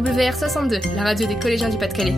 WR62, la radio des collégiens du Pas-de-Calais.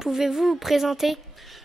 Pouvez-vous vous présenter?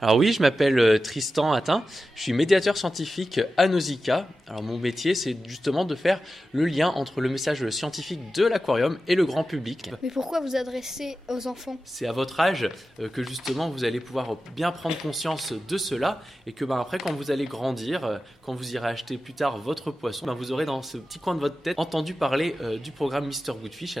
Alors oui, je m'appelle euh, Tristan Attin, je suis médiateur scientifique à Nausicaa. Alors mon métier, c'est justement de faire le lien entre le message scientifique de l'aquarium et le grand public. Mais pourquoi vous adressez aux enfants? C'est à votre âge euh, que justement vous allez pouvoir bien prendre conscience de cela et que ben, après quand vous allez grandir, euh, quand vous irez acheter plus tard votre poisson, ben, vous aurez dans ce petit coin de votre tête entendu parler du programme Mister Goodfish et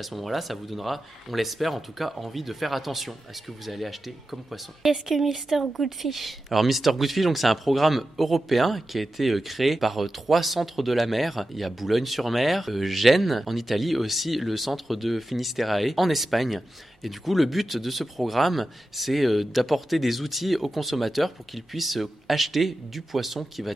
à ce moment-là, ça vous donnera, on l'espère en tout cas, envie de faire attention à ce que vous allez acheter comme poisson. Qu'est-ce que Mister Goodfish alors Mister Goodfish, c'est un programme européen qui a été euh, créé par euh, trois centres de la mer. Il y a Boulogne-sur-Mer, euh, Gênes en Italie, aussi le centre de Finisterae en Espagne. Et du coup, le but de ce programme, c'est d'apporter des outils aux consommateurs pour qu'ils puissent acheter du poisson qui va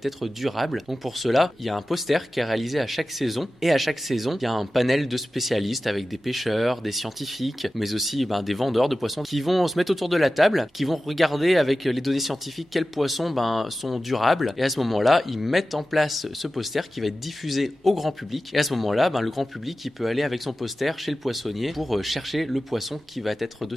être durable. Donc pour cela, il y a un poster qui est réalisé à chaque saison. Et à chaque saison, il y a un panel de spécialistes avec des pêcheurs, des scientifiques, mais aussi ben, des vendeurs de poissons qui vont se mettre autour de la table, qui vont regarder avec les données scientifiques quels poissons ben, sont durables. Et à ce moment-là, ils mettent en place ce poster qui va être diffusé au grand public. Et à ce moment-là, ben, le grand public, il peut aller avec son poster chez le poissonnier pour euh, chercher le poisson qui va être de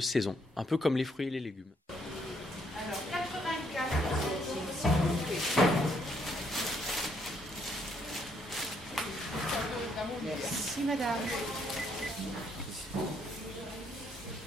saison, un peu comme les fruits et les légumes. Alors, 84. Merci madame.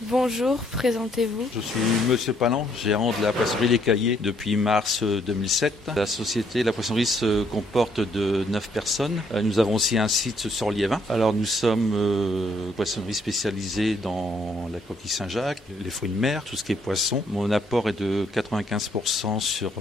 Bonjour, présentez-vous. Je suis Monsieur Palan, gérant de la poissonnerie Les Cahiers depuis mars 2007. Euh, la société, la poissonnerie se comporte de 9 personnes. Euh, nous avons aussi un site sur Liévin. Alors nous sommes euh, poissonnerie spécialisée dans la coquille Saint-Jacques, les fruits de mer, tout ce qui est poisson. Mon apport est de 95% sur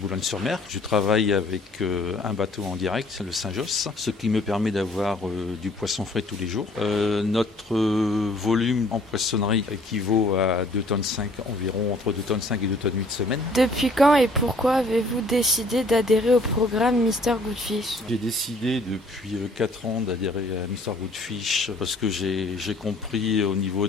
Boulogne-sur-Mer. Je travaille avec un bateau en direct, le Saint-Josse, ce qui me permet d'avoir du poisson frais tous les jours. notre volume en poissonnerie équivaut à 2 tonnes 5 environ, entre 2 tonnes 5 et 2 tonnes 8 semaines. Depuis quand et pourquoi avez-vous décidé d'adhérer au programme Mister Goodfish? J'ai décidé depuis 4 euh, ans d'adhérer à Mister Goodfish parce que j'ai compris au niveau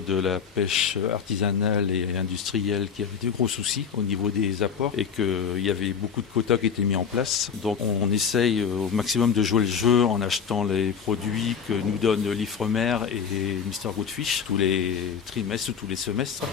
de la pêche artisanale et industrielle qu'il y avait de gros soucis au niveau des apports et qu'il y avait beaucoup de quotas qui étaient mis en place. Donc on essaye euh, au maximum de jouer le jeu en achetant les produits que nous donne l'Ifremer et Mister Goodfish tous les trimestres tous les semestres,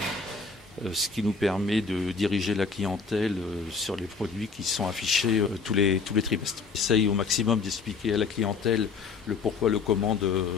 euh, ce qui nous permet de diriger la clientèle euh, sur les produits qui sont affichés euh, tous les, tous les trimestres. Essaye au maximum d'expliquer à la clientèle le pourquoi, le comment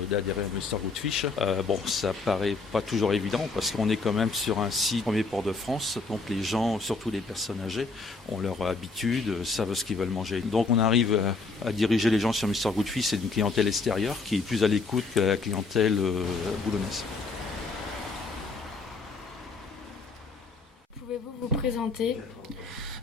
d'adhérer à Mr. Goodfish. bon, ça paraît pas toujours évident parce qu'on est quand même sur un site premier port de France, donc les gens, surtout les personnes âgées, ont leur habitude, savent ce qu'ils veulent manger. Donc on arrive à, diriger les gens sur Mr. Goodfish, c'est une clientèle extérieure qui est plus à l'écoute que la clientèle boulonnaise. Pouvez-vous vous présenter?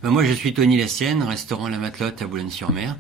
Ben Moi, je suis Tony Lassienne, restaurant La Matelote à Boulogne-sur-Mer.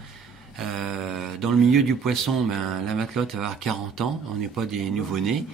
Euh, dans le milieu du poisson, ben, la matelote va avoir 40 ans, on n'est pas des nouveau-nés.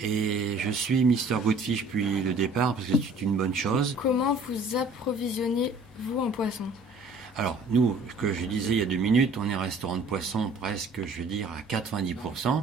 Et je suis Mister Goodfish depuis le départ parce que c'est une bonne chose. Comment vous approvisionnez-vous en poisson? Alors, nous, ce que je disais il y a deux minutes, on est restaurant de poisson presque, je veux dire, à 90%.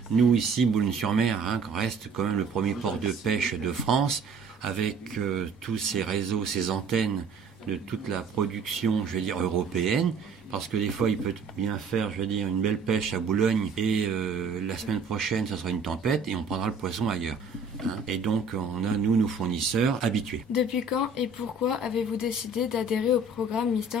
Nous, ici, Boulogne-sur-Mer, hein, reste quand même le premier port de pêche de France avec euh, tous ces réseaux, ces antennes de toute la production, je veux dire, européenne, parce que des fois, il peut bien faire, je veux dire, une belle pêche à Boulogne, et euh, la semaine prochaine, ce sera une tempête, et on prendra le poisson ailleurs. Hein. Et donc, on a, nous, nos fournisseurs habitués. Depuis quand et pourquoi avez-vous décidé d'adhérer au programme Mister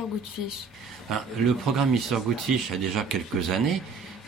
Goodfish? Ben, Le programme Mister Goodfish a déjà quelques années.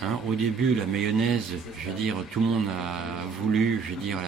Hein. au début, la mayonnaise, je veux dire, tout le monde a voulu, je veux dire,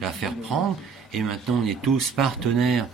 la faire prendre. Et maintenant, on est tous partenaires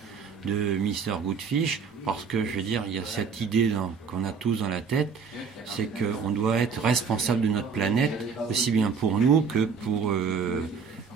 de Mister Goodfish parce que, je veux dire, il y a cette idée qu'on a tous dans la tête, c'est qu'on doit être responsable de notre planète, aussi bien pour nous que pour euh,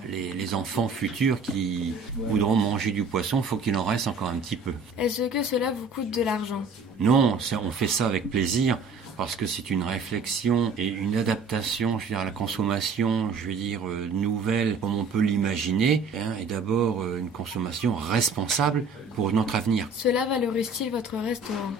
les, enfants futurs qui voudront manger du poisson, il faut qu'il en reste encore un petit peu. Est-ce que cela vous coûte de l'argent? Non, on fait ça avec plaisir parce que c'est une réflexion et une adaptation, je veux dire, à la consommation, je veux dire, euh, nouvelle, comme on peut l'imaginer, hein, et d'abord euh, une consommation responsable pour notre avenir. Cela valorise-t-il votre restaurant?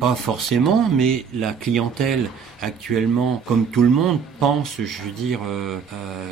Pas forcément, mais la clientèle actuellement, comme tout le monde, pense, je veux dire, euh,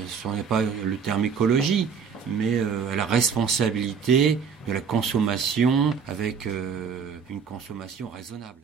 ce n'est pas le terme écologie, mais à la responsabilité de la consommation avec une consommation raisonnable.